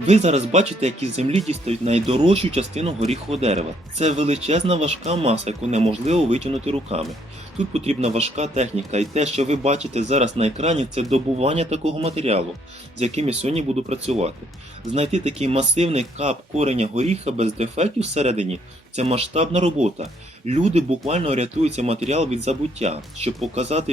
Ви зараз бачите, як із землі дістають найдорожчу частину горіхового дерева. Це величезна важка маса, яку неможливо витягнути руками. Тут потрібна важка техніка, і те, що ви бачите зараз на екрані, це добування такого матеріалу, з яким я сьогодні буду працювати. Знайти такий масивний кап кореня горіха без дефектів всередині це масштабна робота. Люди буквально рятуються матеріал від забуття, щоб показати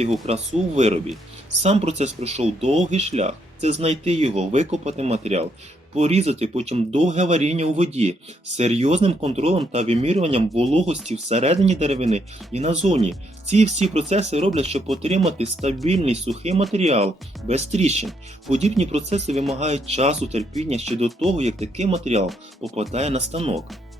його красу в виробі. Сам процес пройшов довгий шлях. Це знайти його, викопати матеріал, порізати, потім довге варіння у воді з серйозним контролем та вимірюванням вологості всередині деревини і назовні. Ці всі процеси роблять, щоб отримати стабільний сухий матеріал без тріщин. Подібні процеси вимагають часу, терпіння ще до того, як такий матеріал попадає на станок.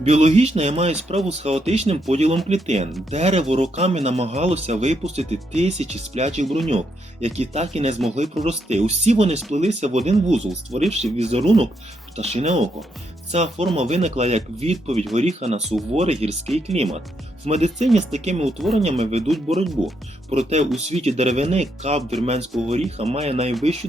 Біологічно я маю справу з хаотичним поділом клітин. Дерево роками намагалося випустити тисячі сплячих бруньок, які так і не змогли прорости. Усі вони сплелися в один вузол, створивши візерунок пташине око. Ця форма виникла як відповідь горіха на суворий гірський клімат. В медицині з такими утвореннями ведуть боротьбу, проте у світі деревини кап вірменського горіха має найвищу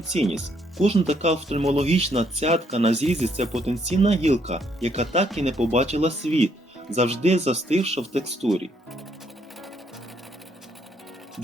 цінність. Кожна така офтальмологічна цятка на зрізі це потенційна гілка, яка так і не побачила світ, завжди застивша в текстурі.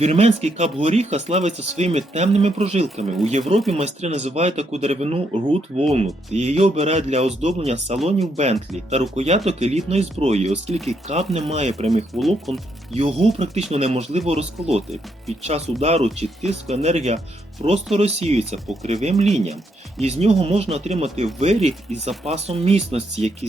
Вірменський кап горіха славиться своїми темними прожилками. У Європі майстри називають таку деревину walnut. і Її обирають для оздоблення салонів Бентлі та рукояток елітної зброї, оскільки кап не має прямих волокон, його практично неможливо розколоти. Під час удару чи тиску енергія просто розсіюється по кривим лініям. Із нього можна отримати виріб із запасом міцності, який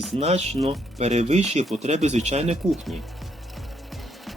значно перевищує потреби звичайної кухні.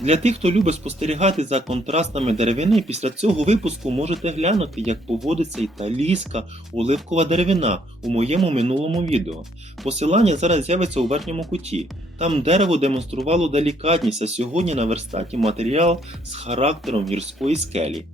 Для тих, хто любить спостерігати за контрастами деревини, після цього випуску можете глянути, як поводиться італійська оливкова деревина у моєму минулому відео. Посилання зараз з'явиться у верхньому куті. Там дерево демонструвало делікатність, а сьогодні на верстаті матеріал з характером гірської скелі.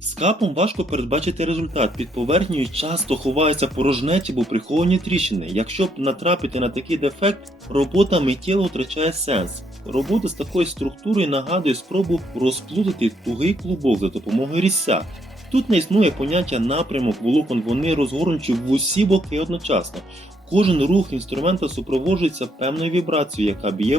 З капом важко передбачити результат. Під поверхнею часто ховаються порожнечі або приховані тріщини. Якщо б натрапити на такий дефект, робота миттєво втрачає сенс. Робота з такою структурою нагадує спробу розплутати тугий клубок за допомогою різця. Тут не існує поняття напрямок волокон, вони розгорнуті в усі боки одночасно. Кожен рух інструмента супроводжується певною вібрацією, яка б'є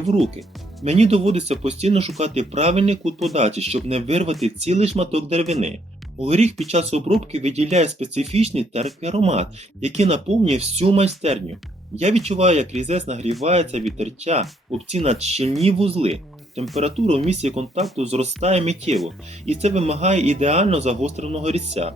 в руки. Мені доводиться постійно шукати правильний кут подачі, щоб не вирвати цілий шматок деревини. Горіх під час обробки виділяє специфічний терпкий аромат, який наповнює всю майстерню. Я відчуваю, як різець нагрівається від тертя об ці надщільні вузли. Температура у місці контакту зростає миттєво, і це вимагає ідеально загостреного різця.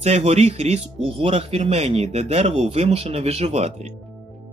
Цей горіх ріс у горах Вірменії, де дерево вимушене виживати.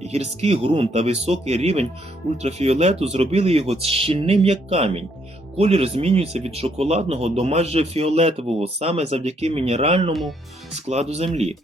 Гірський ґрунт та високий рівень ультрафіолету зробили його щільним як камінь. Колір змінюється від шоколадного до майже фіолетового саме завдяки мінеральному складу землі.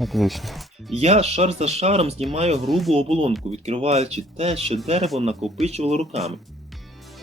Отлично. Я шар за шаром знімаю грубу оболонку, відкриваючи те, що дерево накопичувало руками.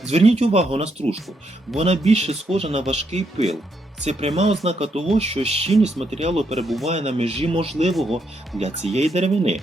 Зверніть увагу на стружку, вона більше схожа на важкий пил. Це пряма ознака того, що щільність матеріалу перебуває на межі можливого для цієї деревини.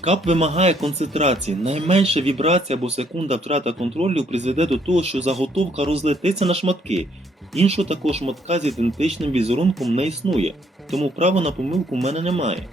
Кап вимагає концентрації. Найменша вібрація або секунда втрата контролю призведе до того, що заготовка розлетиться на шматки. Іншого такого шматка з ідентичним візерунком не існує, тому права на помилку в мене немає.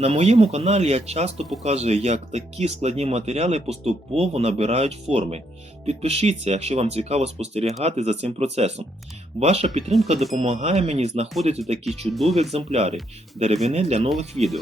На моєму каналі я часто показую, як такі складні матеріали поступово набирають форми. Підпишіться, якщо вам цікаво спостерігати за цим процесом. Ваша підтримка допомагає мені знаходити такі чудові екземпляри деревини для нових відео.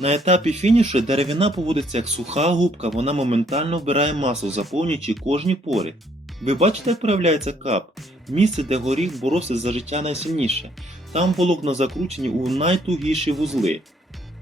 На етапі фінішу деревина поводиться як суха губка, вона моментально вбирає масу, заповнюючи кожні пори. Ви бачите, як проявляється кап? Місце, де горіх боровся за життя найсильніше. Там волокна закручені у найтугіші вузли.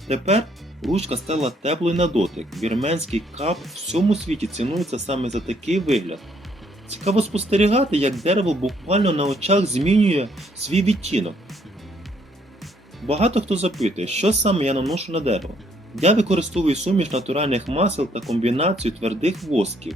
Тепер ручка стала теплою на дотик. Вірменський кап в всьому світі цінується саме за такий вигляд. Цікаво спостерігати, як дерево буквально на очах змінює свій відтінок. Багато хто запитує, що саме я наношу на дерево. Я використовую суміш натуральних масел та комбінацію твердих восків.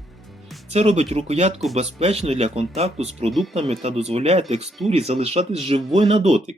Це робить рукоятку безпечною для контакту з продуктами та дозволяє текстурі залишатись живою на дотик.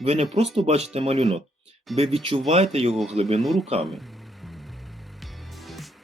Ви не просто бачите малюнок, ви відчуваєте його глибину руками.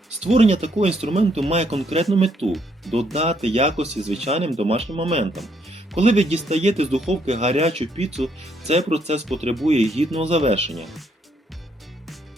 Створення такого інструменту має конкретну мету додати якості звичайним домашнім моментам. Коли ви дістаєте з духовки гарячу піцу, цей процес потребує гідного завершення.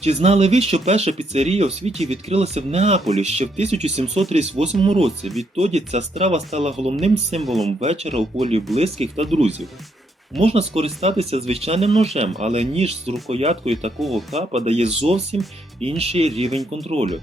Чи знали ви, що перша піцерія у світі відкрилася в Неаполі ще в 1738 році? Відтоді ця страва стала головним символом вечора у колі близьких та друзів. Можна скористатися звичайним ножем, але ніж з рукояткою такого капа дає зовсім інший рівень контролю.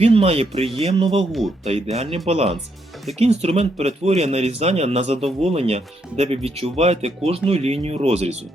Він має приємну вагу та ідеальний баланс. Такий інструмент перетворює нарізання на задоволення, де ви відчуваєте кожну лінію розрізу.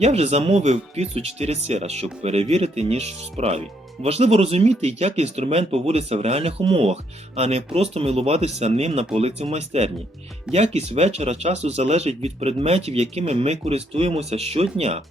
Я вже замовив піцу 4 сира, щоб перевірити ніж в справі. Важливо розуміти, як інструмент поводиться в реальних умовах, а не просто милуватися ним на полиці в майстерні. Якість вечора часу залежить від предметів, якими ми користуємося щодня.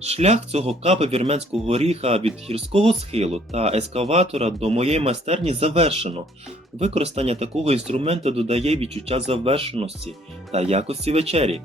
Шлях цього капа вірменського горіха від гірського схилу та ескаватора до моєї майстерні завершено. Використання такого інструменту додає відчуття завершеності та якості вечері.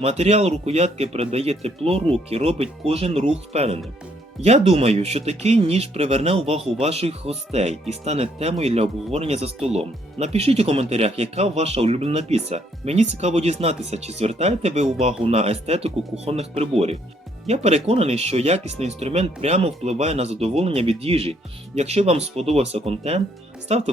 Матеріал рукоятки придає тепло рук і робить кожен рух впевненим. Я думаю, що такий ніж приверне увагу ваших гостей і стане темою для обговорення за столом. Напишіть у коментарях, яка ваша улюблена піца. Мені цікаво дізнатися, чи звертаєте ви увагу на естетику кухонних приборів. Я переконаний, що якісний інструмент прямо впливає на задоволення від їжі. Якщо вам сподобався контент, ставте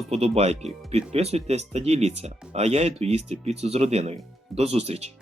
вподобайки, підписуйтесь та діліться, а я йду їсти піцу з родиною. До зустрічі!